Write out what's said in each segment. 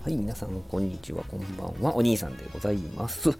はい皆さん、こんにちは、こんばんは。お兄さんでございます。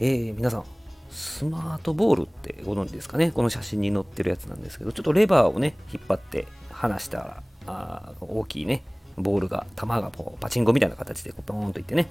えー、皆さん、スマートボールってご存知ですかね？この写真に載ってるやつなんですけど、ちょっとレバーをね、引っ張って離したら、あ大きいね、ボールが、球がこうパチンコみたいな形でこうポーンといってね、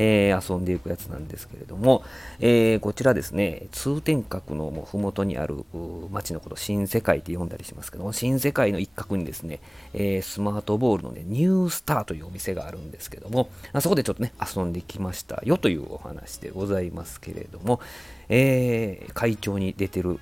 えー、遊んでいくやつなんですけれども、えー、こちらですね、通天閣のもう麓にある町のこと、新世界って呼んだりしますけども、新世界の一角にですね、えー、スマートボールのね、ニュースターというお店があるんですけども、あそこでちょっとね、遊んできましたよというお話でございますけれども、えー、会長に出てる、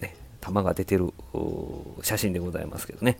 ね、玉が出てる写真でございますけどね、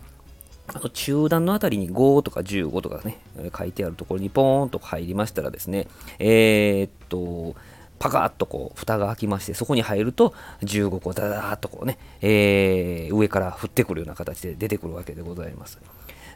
あの中段のあたりに5とか15とかね、書いてあるところにポーンと入りましたらですね、えー、っと、パカッとこう、蓋が開きまして、そこに入ると15個ダダーっとこうね、えー、上から降ってくるような形で出てくるわけでございます。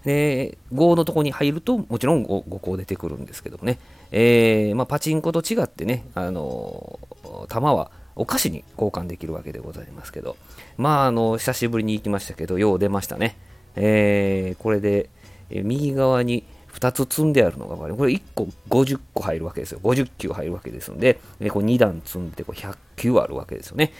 で、5のとこに入ると、もちろん 5, 5個出てくるんですけどもね、えー、まあ、パチンコと違ってね、あのー、弾はお菓子に交換できるわけでございますけど、まあ、あの、久しぶりに行きましたけど、よう出ましたね。えー、これで、え右側に2つ積んであるのが分かるこれ1個50個入るわけですよ。50球入るわけですので、えこう2段積んでこう100球あるわけですよね。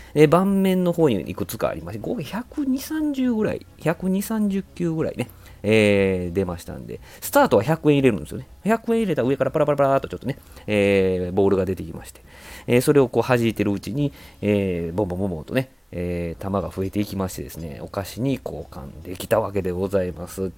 で盤面の方にいくつかありまして、合計120、30ぐらい、120、30球ぐらいね、えー、出ましたんで、スタートは100円入れるんですよね。100円入れた上からパラパラパラっとちょっとね、えー、ボールが出てきまして、え、それをこう弾いてるうちに、えボンボンボンボンとね、えー、玉が増えていきましてですね、お菓子に交換できたわけでございます。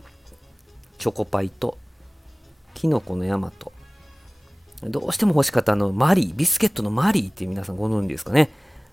チョコパイと、キノコの山と、どうしても欲しかったあのマリー、ビスケットのマリーって皆さんご存知ですかね？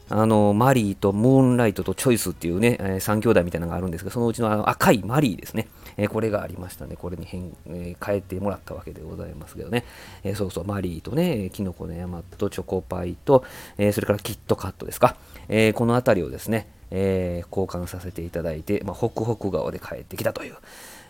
あのマリーとムーンライトとチョイスっていうね、えー、3兄弟みたいなのがあるんですけど、そのうちのあの赤いマリーですね、えー、これがありましたので、これに変、えー、変えてもらったわけでございますけどね、えそうそう、マリーとね、キノコの山とチョコパイと、えそれからキットカットですか、えこの辺りをですね、え交換させていただいて、まあ、ホクホク顔で帰ってきたという、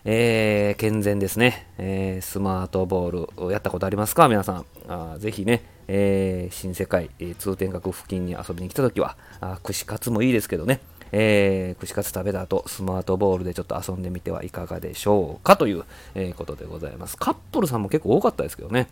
えー、健全ですね、えー、スマートボールをやったことありますか？皆さん。あぜひね、えー、新世界、えー、通天閣付近に遊びに来たときは、あ串カツもいいですけどね、えー、串カツ食べた後、スマートボールでちょっと遊んでみてはいかがでしょうか？という、え、ことでございます。カップルさんも結構多かったですけどね。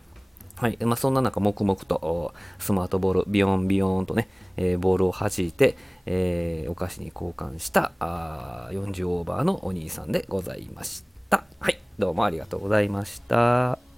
はい。まあ、そんな中、黙々とスマートボール、ビヨンビヨンとね、えー、ボールを弾いて、えー、お菓子に交換したあ40オーバーのお兄さんでございました。はい。どうもありがとうございました。